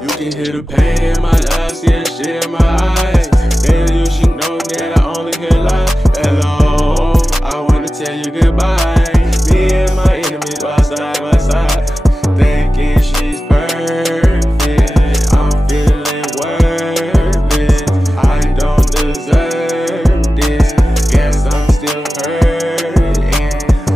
You can hear the pain in my eyes, see that shit in my eyes.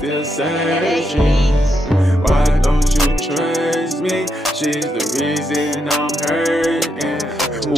Still searching. Why don't you trust me? She's the reason I'm hurting.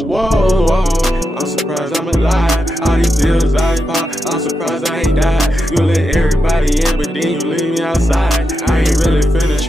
Whoa, whoa, I'm surprised I'm alive. All these bills I pop, I'm surprised I ain't died. You let everybody in, but then you leave me outside.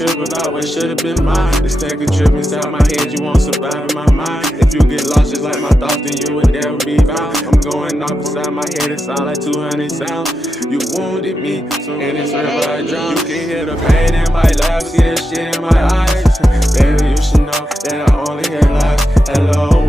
Trip about what should've been mine. Let's take a trip inside my head, you won't survive in my mind. If you get lost just like my thoughts, then you would never be found. I'm going off inside my head, it sound like 200 sounds. You wounded me, so in this river I drown. You can hear the pain in my laugh, see the shit in my eyes. Baby, you should know that I only hear lies. Hello,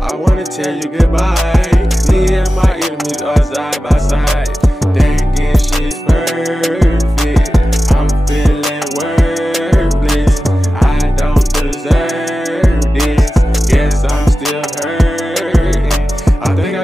I wanna tell you goodbye. Me and my enemies are side by side.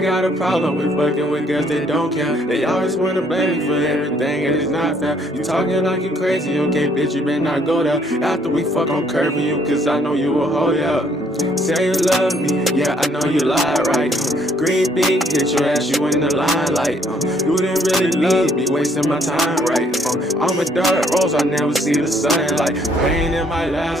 Got a problem with fucking with girls that don't care. They always wanna blame me for everything, and it's not fair. You talking like you crazy, okay, bitch, you better not go there. After we fuck, I'm curving you, cause I know you a hoe, yeah. Say you love me, yeah, I know you lied, right? Green bean hit your ass, you in the limelight. Uh, you didn't really need me, wasting my time, right? Uh, I'm a dark rose, I never see the sunlight. Pain in my life,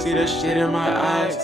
see the shit in my eyes.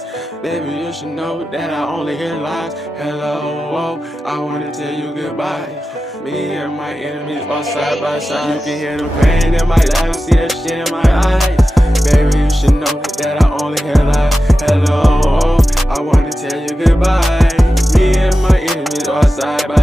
Baby, you should know that I only hear lies. Hello, I wanna tell you goodbye. Me and my enemies are side by side. You can hear the pain in my life, see that shit in my eyes. Baby, you should know that I only hear lies. Hello, oh, I wanna tell you goodbye. Me and my enemies are side by side.